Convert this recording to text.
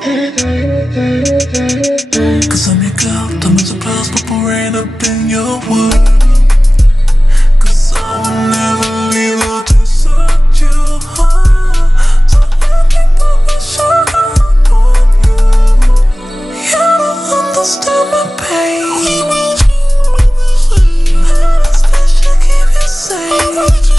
Cause I'm your girl, diamonds and pearls, purple rain up in your world.